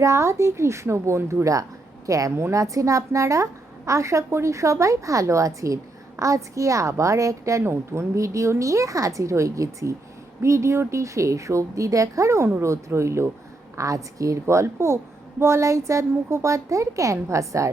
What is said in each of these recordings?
রাধে কৃষ্ণ বন্ধুরা, কেমন আছেন আপনারা? আশা করি সবাই ভালো আছেন। আজকে আবার একটা নতুন ভিডিও নিয়ে হাজির হয়ে গেছি। ভিডিওটি শেষ অবধি দেখার অনুরোধ রইল। আজকের গল্প বলাইচাঁদ মুখোপাধ্যায়ের ক্যানভাসার।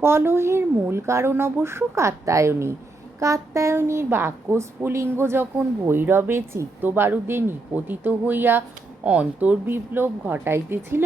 কলহের মূল কারণ অবশ্য কাত্তায়নী কাত্তায়নীর বাক্য স্ফুলিঙ্গ যখন ভৈরবে চিত্তবারুদে নিপতিত হইয়া অন্তর্বিপ্লব ঘটাইতেছিল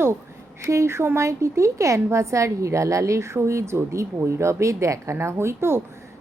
সেই সময়টিতেই ক্যানভাসার হীরালালের সহিত যদি ভৈরবে দেখা না হইত,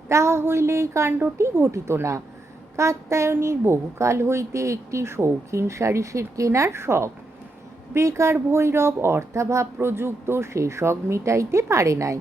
তাহা হইলে এই কাণ্ডটি ঘটিত না। কাত্তায়নীর বহুকাল হইতে একটি শৌখিন সারিসের কেনার শখ। বেকার ভৈরব অর্থাভাব প্রযুক্ত সে শখ মিটাইতে পারে নাই।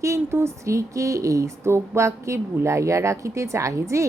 কিন্তু স্ত্রীকে এই স্তোক বাক্যে ভুলাইয়া রাখিতে চাহে যে,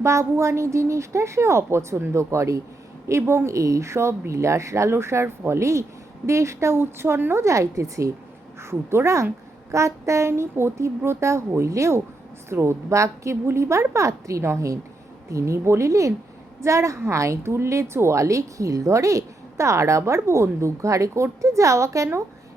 বাবুয়ানি জিনিসটা সে অপছন্দ করে এবং এই সব বিলাস লালসার ফলেই দেশটা উচ্ছন্ন যাইতেছে। সুতরাং কাত্যায়নী পতিব্রতা হইলেও স্রোত বাক্যে ভুলিবার পাত্রী নহেন। তিনি বলিলেন, যার হাই তুললে চোয়ালে খিল ধরে, তার আবার বন্দুক ঘাড়ে করতে যাওয়া কেন?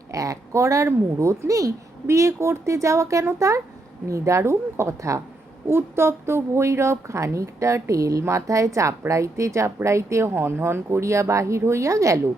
এক করার মুরত নেই, বিয়ে করতে যাওয়া কেন তার? নিদারুণ কথা। উত্তপ্ত ভৈরব খানিকটা টেল মাথায় চাপড়াইতে চাপড়াইতে হন হন করিয়া বাহির হইয়া গেল।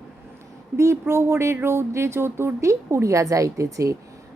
দ্বিপ্রহরের রৌদ্রে চতুর্দিক পুড়িয়া যাইতেছে।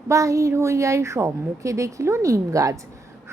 বাহির হইয়াই সম্মুখে দেখিল নিম গাছ।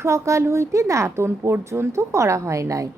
সকাল হইতে দাঁতন পর্যন্ত করা হয় নাই।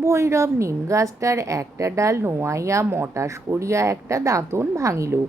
ভৈরব নিম গাছটার একটা ডাল নোয়াইয়া মটাস করিয়া একটা দাঁতন ভাঙিল।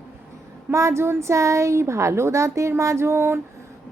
মাজন চাই, ভালো দাঁতের মাজন।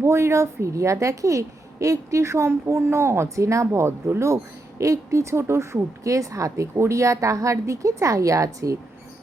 ভৈরব ফিরিয়া দেখে, একটি সম্পূর্ণ অচেনা ভদ্রলোক, একটি ছোট সুটকেস হাতে করিয়া তাহার দিকে চাহিয়া আছে।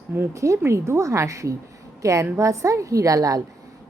মুখে মৃদু হাসি। ক্যানভাসার হীরালাল।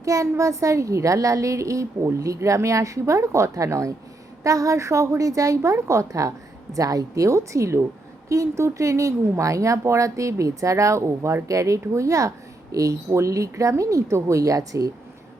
ক্যানভাসার হীরালালের এই পল্লী গ্রামে আসিবার কথা নয়। তাহার শহরে যাইবার কথা যাইতেও ছিল। কিন্তু ট্রেনে ঘুমাইয়া পড়াতে বেচারা ওভার ক্যারেট হইয়া এই পল্লীগ্রামে নিত হইয়াছে।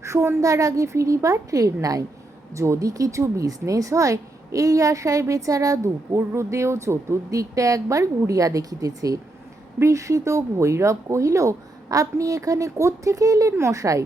সন্ধ্যার আগে ফিরিবার ট্রেন নাই। যদি কিছু বিজনেস হয়, এই আশায় বেচারা দুপুর রোদেও চতুর্দিকটা একবার ঘুরিয়া দেখিতেছে। বিস্মিত ভৈরব কহিল, আপনি এখানে কোত্থেকে এলেন মশাই?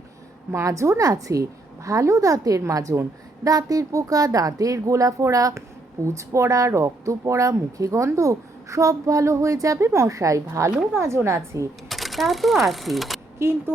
মাজন আছে, ভালো দাঁতের মাজন। দাঁতের পোকা, দাঁতের গোলা ফোড়া পুজ পড়া, রক্ত পড়া, মুখে গন্ধ, সব ভালো হয়ে যাবে মশাই, ভালো মাজন আছে, তা তো আছে। কিন্তু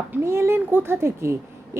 আপনি এলেন কোথা থেকে?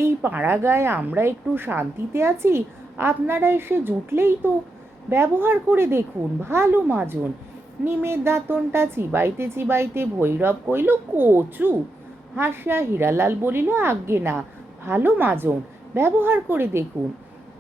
এই পাড়াগাঁয়ে আমরা একটু শান্তিতে আছি, আপনারা এসে জুটলেই তো। ব্যবহার করে দেখুন, ভালো মাজন। নিমের দাঁতনটা চিবাইতে চিবাইতে ভৈরব কইল, কচু! হাসিয়া হীরালাল বলিল, আজ্ঞে না, ভালো মাজন, ব্যবহার করে দেখুন।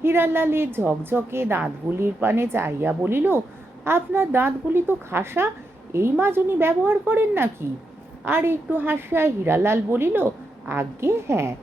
হীরালালের ঝকঝকে দাঁতগুলির পানে চাইয়া বলিল, আপনার দাঁতগুলি তো খাসা, এই মাজনি ব্যবহার করেন নাকি? আর একটু হাসিয়া হীরালাল বলিল, আজ্ঞে হ্যাঁ।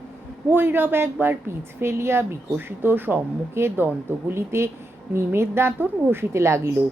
ভৈরব একবার পিছ ফেলিয়া বিকশিত সম্মুখের দন্তগুলিতে নিমের দাঁতন ঘষিতে লাগিল।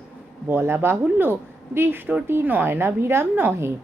বলা বাহুল্য দৃষ্টটি নয়নাভিরাম নহে।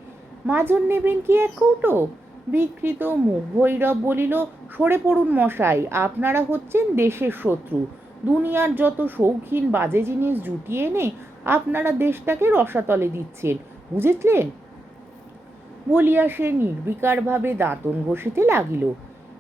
মাজন নেবেন কি এক কৌটো? বিকৃত মুখ ভৈরব বলিল, সরে পড়ুন মশাই, আপনারা হচ্ছেন দেশের শত্রু। দুনিয়ার যত শৌখিন বাজে জিনিস জুটিয়ে এনে আপনারা দেশটাকে রসাতলে দিচ্ছেন, বুঝেছিলেন? বলিয়া সে নির্বিকারভাবে দাঁতন ঘষিতে লাগিল।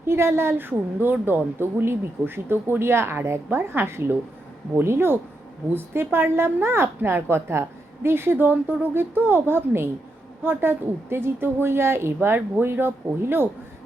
হীরালাল সুন্দর দন্তগুলি বিকশিত করিয়া আর একবার হাসিল। বলিল, বুঝতে পারলাম না আপনার কথা। দেশে দন্তরোগের তো অভাব নেই। হঠাৎ উত্তেজিত হইয়া এবার ভৈরব কহিল,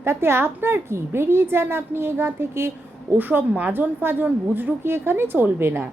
তাতে আপনার কি? বেরিয়ে যান আপনি এ গা থেকে। ওসব মাজন ফাজন বুজরুকি এখানে চলবে না?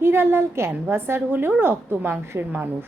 হীরালাল ক্যানভাসার হলেও রক্ত মাংসের মানুষ।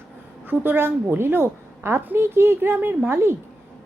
সুতরাং বলিল, আপনি কি এই গ্রামের মালিক?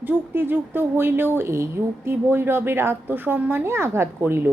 যুক্তিযুক্ত হইলেও এই যুক্তি ভৈরবের আত্মসম্মানে আঘাত করিল।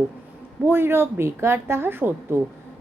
ভৈরব বেকার, তাহা সত্য।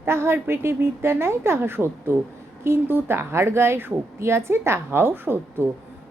তাহার পেটে বিদ্যা নাই, তাহা সত্য। কিন্তু তাহার গায়ে শক্তি আছে, তাহাও সত্য।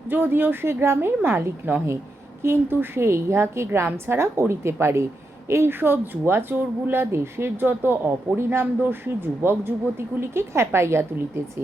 যদিও সে গ্রামের মালিক নহে, কিন্তু সে ইহাকে গ্রাম ছাড়া করিতে পারে। এইসব জুয়া চোরগুলা দেশের যত অপরিণামদর্শী যুবক যুবতীগুলিকে খেপাইয়া তুলিতেছে।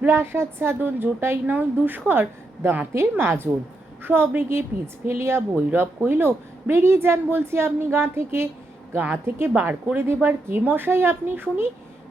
গ্রাসাচ্ছাদন জোটাই নয় দুষ্কর, দাঁতের মাজন। সবেগে পিছ ফেলিয়া ভৈরব কহিল, বেরিয়ে যান বলছি আপনি গা থেকে। গা থেকে বার করে দেবার কে মশাই আপনি শুনি?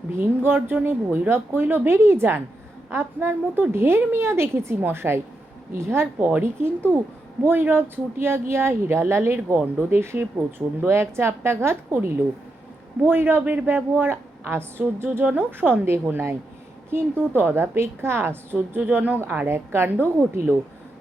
ভীম গর্জনে ভৈরব কহিল, বেরিয়ে যান। আপনার মতো ঢের মিয়া দেখেছি মশাই। ইহার পরই কিন্তু ভৈরব ছুটিয়া গিয়া হীরালালের গণ্ডদেশে প্রচণ্ড এক চাপটাঘাত করিল। ভৈরবের ব্যবহার আশ্চর্যজনক সন্দেহ নাই। কিন্তু তদাপেক্ষা আশ্চর্যজনক আর এক কাণ্ড ঘটিল।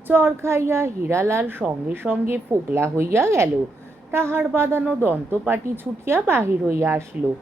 চর খাইয়া হীরালাল সঙ্গে সঙ্গে ফোকলা হইয়া গেল। তাহার বাঁধানো দন্তপাটি ছুটিয়া বাহির হইয়া আসিল।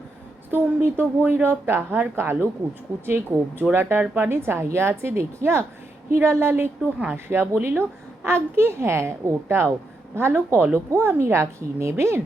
স্তম্ভিত ভৈরব, তাহার কালো কুচকুচে গোপজোড়াটার পানে চাহিয়া আছে দেখিয়া হীরালাল একটু হাসিয়া বলিল, আজ্ঞে হ্যাঁ ওটাও। ভালো কলপও আমি রাখি, নেবেন?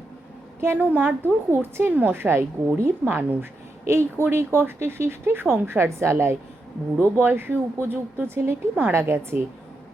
কেন মারধর করছেন মশাই? গরিব মানুষ। এই করেই কষ্টে শিষ্টে সংসার চালায়। বুড়ো বয়সে উপযুক্ত ছেলেটি মারা গেছে।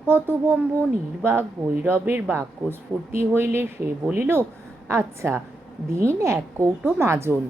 হতভম্ব, নির্বাক ভৈরবের বাক্যস্ফূর্তি হইলে সে বলিল আচ্ছা দিন এক কৌটো মাজন।